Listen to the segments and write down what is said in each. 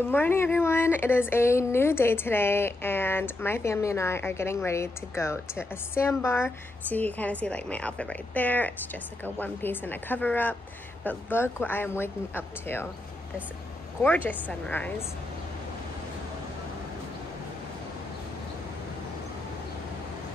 Good morning, everyone. It is a new day today, and my family and I are getting ready to go to a sandbar. So you can kind of see like my outfit right there. It's just like a one piece and a cover up. But look what I am waking up to. This gorgeous sunrise.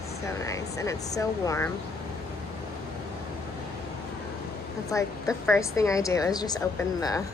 So nice, and it's so warm. It's like the first thing I do is just open the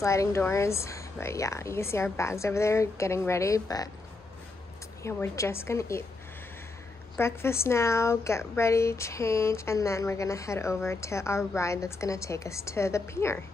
sliding doors but yeah, you can see our bags over there getting ready, but yeah, we're just gonna eat breakfast now, get ready, change, and then we're gonna head over to our ride that's gonna take us to the pier.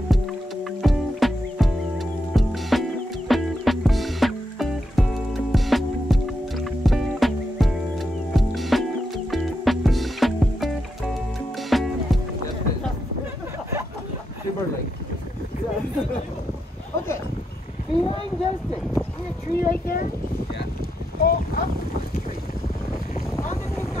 Underneath the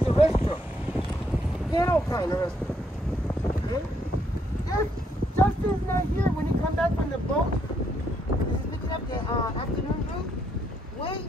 is a. Piano kind of? If Justin's not here when he come back from the boat, he's picking up the afternoon wait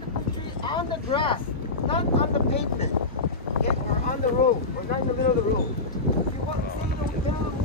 the tree on the grass, not on the pavement. On the road, or not in the middle of the road. If you want to see the middle of the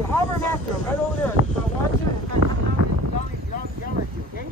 the harbor master, right over there. So watch it and come down and yell, yell, yell at you, okay?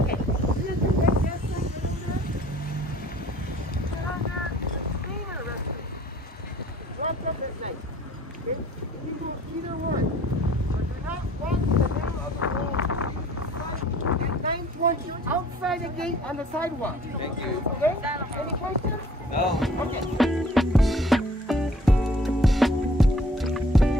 Okay. See if you take this thing, get over there. Get under, stay in the restroom. Watch up this thing. Okay? You do either one. But do not walk in the middle of the road. At 920, on the sidewalk. Thank you. Okay?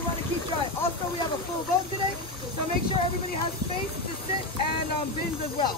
You want to keep dry. Also, we have a full boat today, so make sure everybody has space to sit and um, bins as well.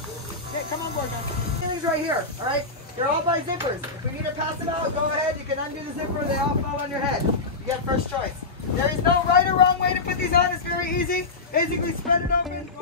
Okay, come on board, guys. Things right here, all right? They're all by zippers. If we need to pass them out, go ahead. You can undo the zipper. They all fall on your head. You get first choice. There is no right or wrong way to put these on. It's very easy. Basically, spread it open.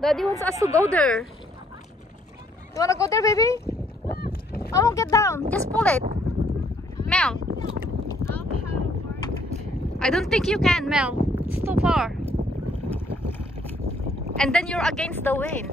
Daddy wants us to go there. You wanna go there, baby? I won't get down. Just pull it. Mel. I don't think you can, Mel. It's too far. And then you're against the wind.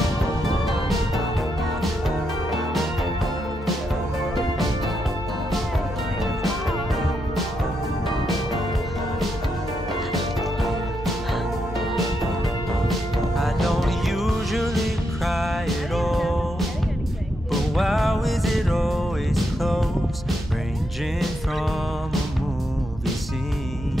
Ranging from a movie scene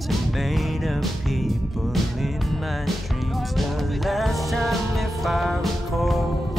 to made up people in my dreams. The last time, if I recall,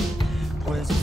was a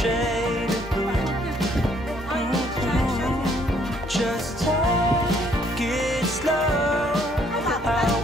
shade of blue. Just take it slow. I'll.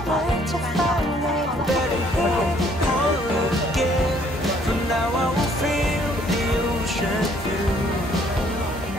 Better home again. From now I will feel the ocean view.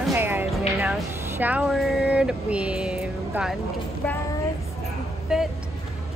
Okay, guys, we are now showered. We've gotten dressed, fit,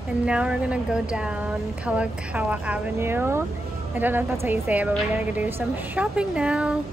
and now we're gonna go down Kalakaua Avenue. I don't know if that's how you say it, but we're gonna go do some shopping now.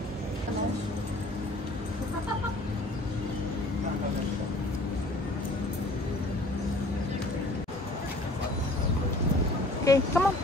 Okay, come on.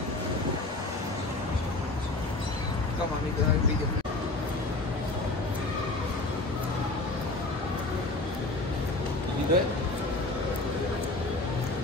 Come on, make a video. You good?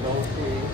Okay.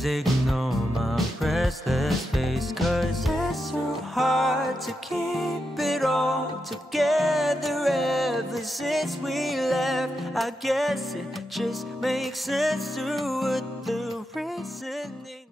Please ignore my restless face Cause it's so hard to keep it all together Ever since we left. I guess it just makes sense to what the reasoning